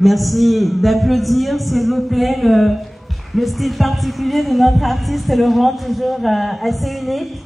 Merci d'applaudir, s'il vous plaît. Le, le, style particulier de notre artiste le rend toujours euh, assez unique.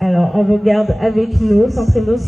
Alors, on vous garde avec nous, centrez-nous